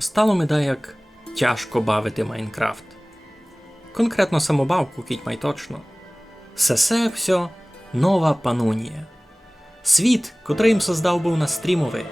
стало ми як тяжко бавити Майнкрафт. Конкретно самобавку кіть май точно. Сесе все нова панунія. Світ, котрий їм создав був на стрімові,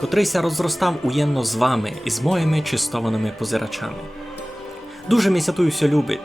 котрийся розростав уємно з вами і з моїми чистованими позирачами. Дуже все любить,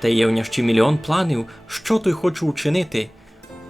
та є в ще мільйон планів, що той хочу учинити,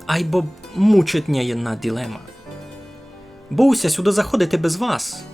ай бо мучить мене єдна ділема. Боуся сюди заходити без вас.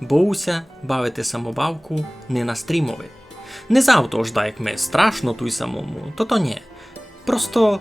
Боуся бавити самобавку не на стрімові. Не завтра ж, да, як ми страшно туй самому, то то ні. Просто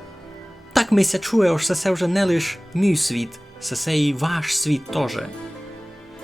так ми ся чує, ось це вже не лиш мій світ, це і ваш світ теж.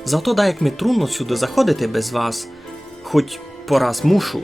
Зато да, як ми трудно сюди заходити без вас, хоч пораз мушу.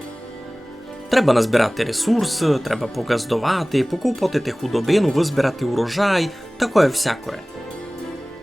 Треба назбирати ресурси, треба показдувати, покупати худобину, визбирати урожай, такое всякое.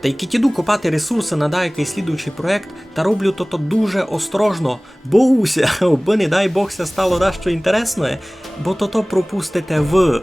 Та й кітіду копати ресурси на деякий слідуючий проект та роблю то то дуже осторожно, боуся, бо не дай Бог ся стало дещо інтересне, бо то то пропустите в.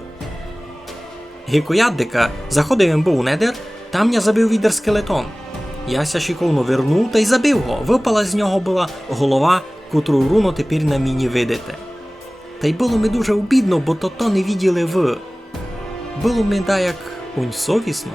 Гікояддика заходив він у недер, там я забив відер скелетон. Я ся шиковно вернув та й забив го. Випала з нього була голова, котру руно тепер на міні видите. Та й було ми дуже обідно, бо то то не відділи в. Було ми да як унь совісно.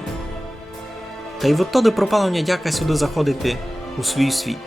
Та й відтоді пропала мені дяка сюди заходити у свій світ.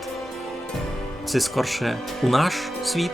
Це скорше у наш світ.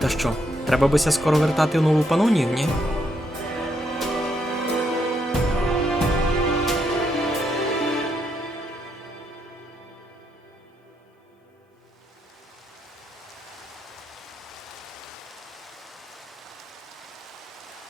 Та що, треба бися скоро вертати у нову панонію, ні?